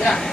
Yeah.